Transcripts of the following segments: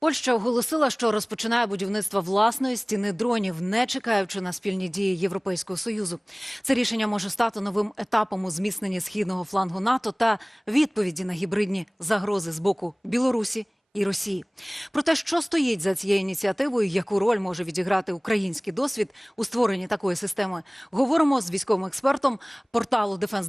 Польща оголосила, що розпочинає будівництво власної стіни дронів, не чекаючи на спільні дії Європейського союзу. Це рішення може стати новим етапом у зміцненні східного флангу НАТО та відповіді на гібридні загрози з боку Білорусі і Росії. Про те, що стоїть за цією ініціативою, яку роль може відіграти український досвід у створенні такої системи, говоримо з військовим експертом порталу Defense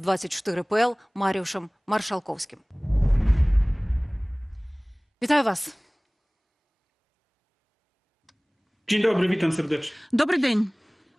24 pl Маріушем Маршалковським. Вітаю вас. Dzień dobry, witam serdecznie. Добрий день.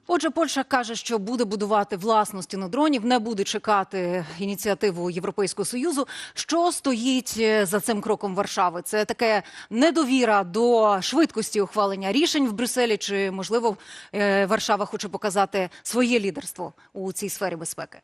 Отже, Польща каже, що буде будувати власну стіну дронів, не буде чекати ініціативу Європейського союзу. Що стоїть е, за цим кроком Варшави? Це таке недовіра до швидкості ухвалення рішень в Брюсселі, чи можливо е, Варшава хоче показати своє лідерство у цій сфері безпеки?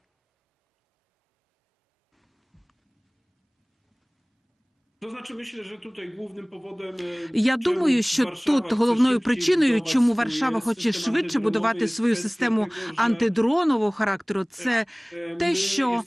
Я думаю, що тут головною причиною, чому Варшава хоче швидше будувати свою систему антидронового характеру, це e, те, що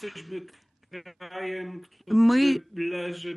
ми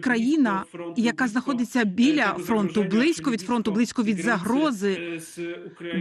країна, яка знаходиться біля фронту, близько від фронту, близько від загрози,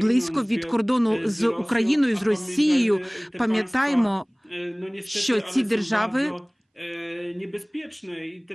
близько від кордону з Україною, з Росією. Пам'ятаємо, e, що ці держави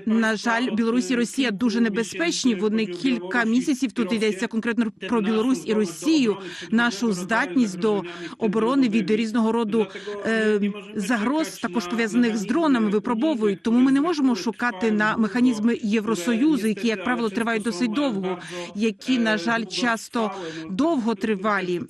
на жаль, Білорусь і Росія дуже небезпечні. Вони кілька місяців тут йдеться конкретно про Білорусь і Росію, нашу здатність до tym оборони від різного роду е, загроз, також пов'язаних з дронами, випробовують. Тому ми не можемо шукати на механізми Євросоюзу, які, як правило, тривають досить довго, які, на жаль, часто no, довготривалі.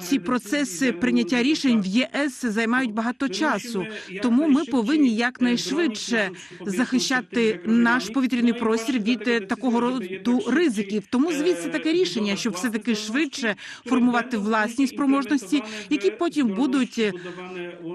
Ці процеси прийняття рішень в. ЄС займають багато часу. Тому ми повинні якнайшвидше захищати наш повітряний простір від такого роду ризиків. Тому звідси таке рішення, щоб все таки швидше формувати власні спроможності, які потім будуть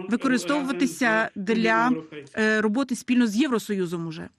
використовуватися для е, роботи спільно з Євросоюзом. Уже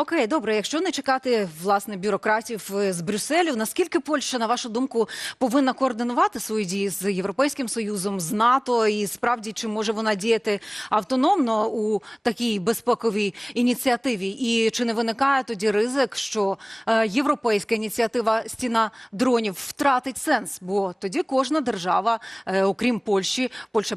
Окей, добре. Якщо не чекати власне бюрократів е, з Брюсселю, наскільки Польща, на вашу думку, повинна координувати свої дії з Європейським Союзом, з НАТО, і справді чи може вона діяти автономно у такій безпековій ініціативі? І чи не виникає тоді ризик, що е, європейська ініціатива стіна дронів втратить сенс? Бо тоді кожна держава, е, окрім Польщі, Польща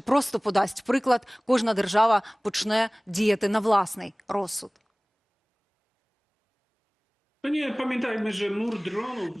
просто подасть приклад, кожна держава почне діяти на власний розсуд. Ні,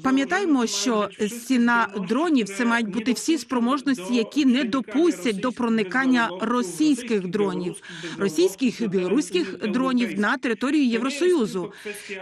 пам'ятаємо, що стіна дронів це мають бути всі спроможності, які не допустять до проникання російських дронів, російських і білоруських дронів на територію Євросоюзу.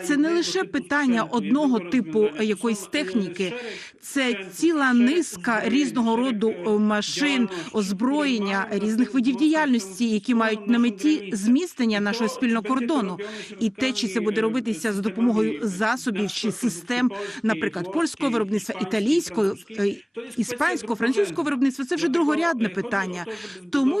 Це не лише питання одного типу якоїсь техніки, це ціла низка різного роду машин, озброєння, різних видів діяльності, які мають на меті зміцнення нашого спільного кордону. І те, чи це буде робитися за допомогою засобів чи систем, наприклад, польського виробництва, італійського, е, іспанського, французького виробництва, це вже другорядне питання. Тому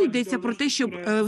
йдеться про те, щоб е,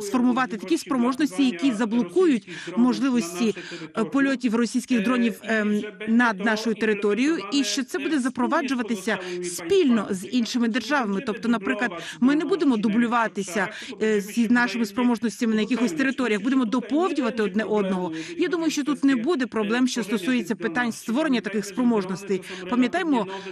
сформувати такі спроможності, які заблокують можливості е, польотів російських дронів ем, над нашою територією, і що це буде запроваджуватися спільно з іншими державами. Тобто, наприклад, ми не будемо дублюватися з нашими спроможностями на якихось територіях, будемо доповнювати одне одного. Я думаю, що тут не буде проблем, що стосується питань створення таких спроможностей. Пам'ятаємо,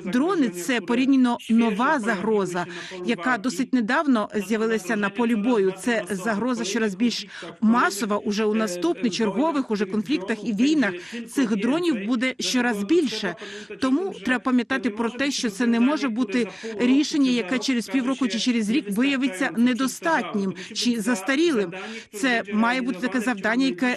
дрони це порівняно нова загроза, яка досить недавно з'явилася на полі бою. Це загроза щораз більш масова. Уже у наступних чергових уже конфліктах і війнах цих дронів буде щораз більше. Тому треба пам'ятати про те, що це не може бути рішення, яке через півроку чи через рік виявиться недостатнім чи застарілим. Це має бути таке завдання, яке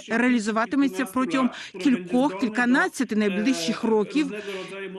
реалізуватиметься протягом кількох кільканадцяти найближчих років,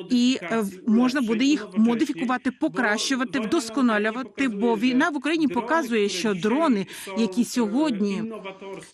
і е, можна буде їх модифікувати, покращувати, вдосконалювати. Бо війна в Україні показує, що дрони, які сьогодні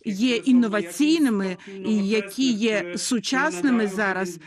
є інноваційними, і які є сучасними зараз,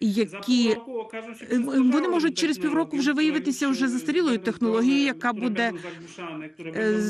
які е, вони можуть через півроку вже виявитися вже застарілою технологією, яка буде е,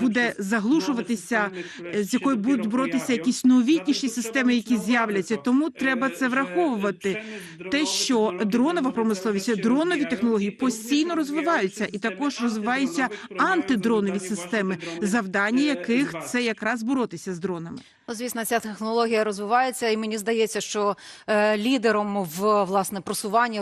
буде заглушуватися, з якою будуть боротися якісь новітніші системи, які з'являться. Тому тому треба це враховувати. Те, що дронова промисловість, дронові технології постійно розвиваються, і також розвиваються антидронові системи, завдання яких це якраз боротися з дронами. Ну, звісно, ця технологія розвивається, і мені здається, що е, лідером в власне просуванні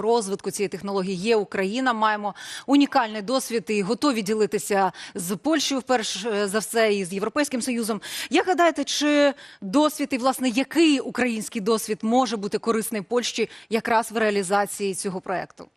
розвитку цієї технології є Україна. Маємо унікальний досвід і готові ділитися з Польщею вперше е, за все і з Європейським Союзом. Як гадаєте, чи досвід і власне який український досвід може бути корисний Польщі якраз в реалізації цього проекту?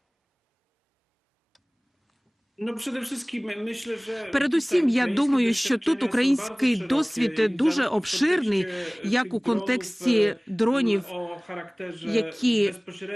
Передусім, я думаю, що тут український досвід дуже обширний, як у контексті e, дронів, які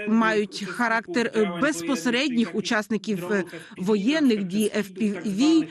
мають характер безпосередніх учасників воєнних дій FPV,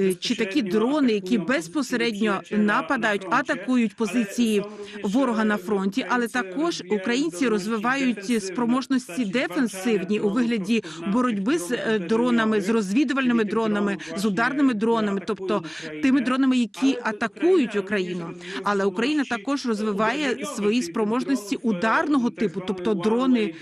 е, чи такі дрони, які безпосередньо нападають, атакують позиції ворога на е, фронті, але також українці розвивають спроможності дефенсивні у вигляді боротьби з е, дронами, з розвідувальними дронами, з ударними дронами, тобто тими дронами, які атакують Україну. Але Україна також розвиває свої спроможності ударного типу, тобто дрони,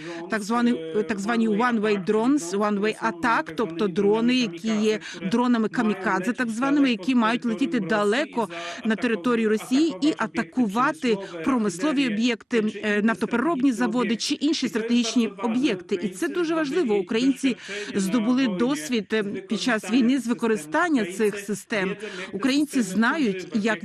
так звані так звані one-way drones, one-way attack, тобто дрони, які є дронами камікадзе, летіти так званими, які мають летіти далеко на територію Росії і атакувати промислові, об'єкти, е, нафтопереробні заводи чи інші стратегічні об'єкти. І це дуже важливо. Українці здобули досвід е, під час війни з використання цих систем. Українці знають, як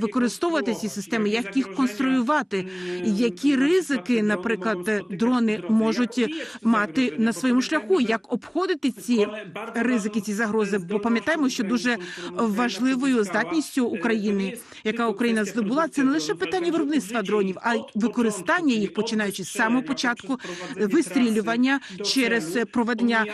використовувати ці системи, як їх конструювати, які ризики, наприклад, дрони можуть мати на своєму шляху, як обходити ці ризики, ці загрози. Бо пам'ятаємо, що дуже важливою здатністю Е, України, яка Україна здобула, це не лише питання виробництва дронів, а й використання їх, починаючи з самого початку вистрілювання через проведення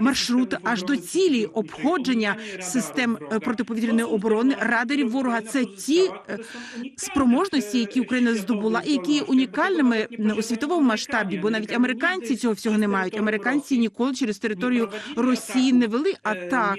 маршруту аж до цілі, обходження систем е, протиповітряної оборони, радарів ворога. Це ті е, спроможності, які Україна здобула, і які є унікальними у світовому масштабі, бо навіть Американці цього всього не мають. Американці ніколи через територію Росії не вели е, атак.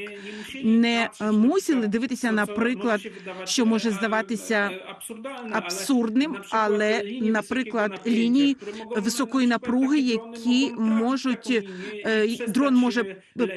не- не мусили не на дивитися, наприклад, що може видавати, що може е, здаватися е, абсурдним, але, наприклад, лінії високої напруги, які можуть е, дрон може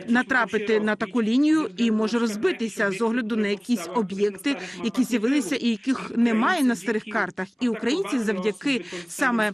натрапити на таку лінію і може розбитися з огляду на якісь об'єкти, які з'явилися і яких немає на старих картах. І українці завдяки саме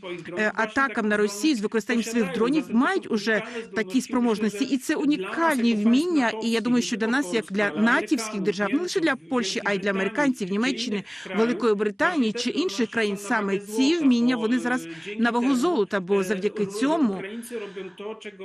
атакам на Росію з використанням своїх дронів мають уже такі спроможності, і це унікальні вміння. І я думаю, що для нас, як для натівських держав, не лише для Польщі, а й для американців, Німеччини, Великої Британії чи інших країн, саме ці вміння вони зараз на вагу золота. Бо завдяки цьому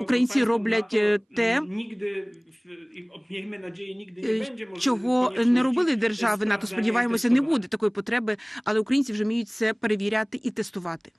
українці роблять е, те, чого не робили держави НАТО. Сподіваємося, не буде такої потреби, але українці вже вміють це перевіряти і тестувати.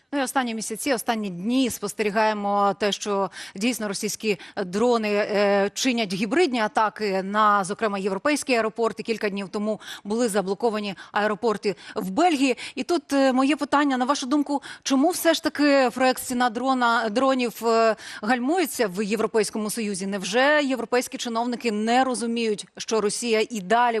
Ну і останні місяці, останні дні спостерігаємо те, що дійсно російські дрони е, чинять гібридні атаки на, зокрема, європейські аеропорти. Кілька днів тому були заблоковані аеропорти в Бельгії. І тут е, моє питання: на вашу думку, чому все ж таки проект ціна дрона дронів е, гальмується в Європейському Союзі? Невже європейські чиновники не розуміють, що Росія і далі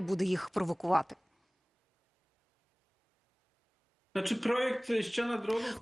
буде їх провокувати?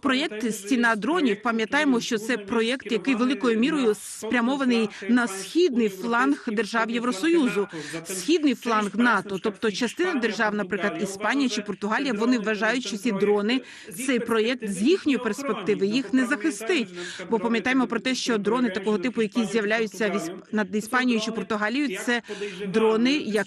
Проєкт «Стіна дронів». Пам'ятаємо, що це проєкт, який великою мірою спрямований на східний фланг держав Євросоюзу, східний фланг НАТО, тобто частина держав, наприклад, Іспанія чи Португалія, вони вважають, що ці дрони, цей проєкт з їхньої перспективи їх не захистить. Бо пам'ятаємо про те, що дрони такого типу, які з'являються над Іспанією чи Португалією, це дрони, як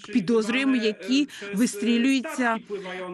підозрюємо, які вистрілюються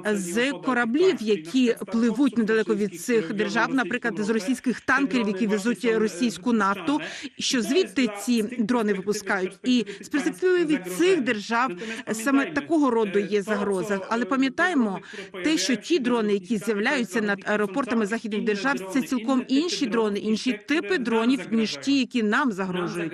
з кораблів, які пливуть недалеко від цих держав, наприклад, з російських танкерів, які везуть російську нафту, що звідти ці дрони випускають, і з перспективи від цих держав саме такого роду є загроза. Але пам'ятаємо те, що ті дрони, які з'являються над аеропортами західних держав, це цілком інші дрони, інші типи дронів, ніж ті, які нам загрожують.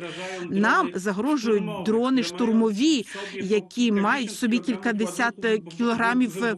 Нам загрожують дрони штурмові, які мають в собі кількадесят кілограмів е,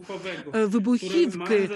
вибухівки,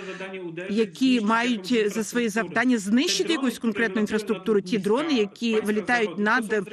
які мають за своє завдання знищити якусь конкретну інфраструктуру. Ті дрони, які вилітають над е,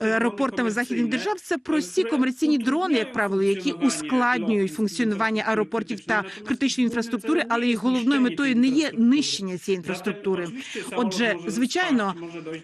аеропортами західних держав, це прості комерційні дрони, як правило, які ускладнюють функціонування аеропортів та критичної інфраструктури, але їх головною метою не є нищення цієї інфраструктури. Отже, звичайно,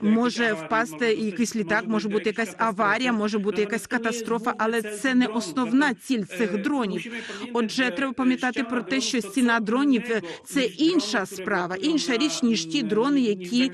може впасти якийсь літак, може бути якась аварія, може бути якась катастрофа, але це не основна ціль цих дронів. Отже, треба пам'ятати про те, що ціна дронів це інша справа, інша річ ніж ті дрони, які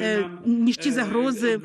е, ніж ті загрози,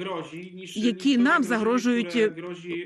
які нам загрожують, е,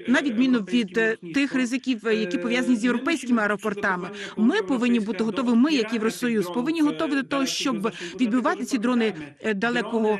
на відміну від е, тих ризиків, які пов'язані з європейськими аеропортами. Ми повинні бути готові. Ми, як Євросоюз, повинні готові до того, щоб відбивати ці дрони далекого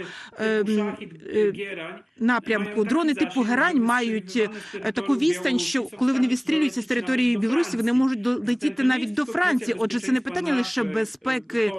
напрямку. Дрони типу герань мають таку відстань, що коли вони відстрілюються з території Білорусі, вони можуть долетіти навіть до Франції. Отже, це не питання лише безпеки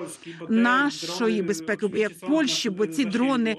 нашої безпеки, як Польщі, бо ці дрони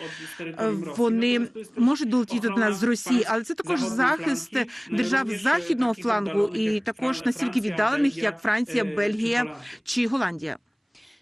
вони можуть долетіти до нас з Росії, але це також захист держав західного флангу і також настільки віддалених, як Франція, Бельгія чи Голландія.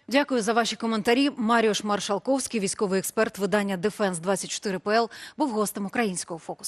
Дякую за ваші коментарі. Маріош Маршалковський, військовий експерт видання Дефенс 24 ПЛ, був гостем українського фокусу.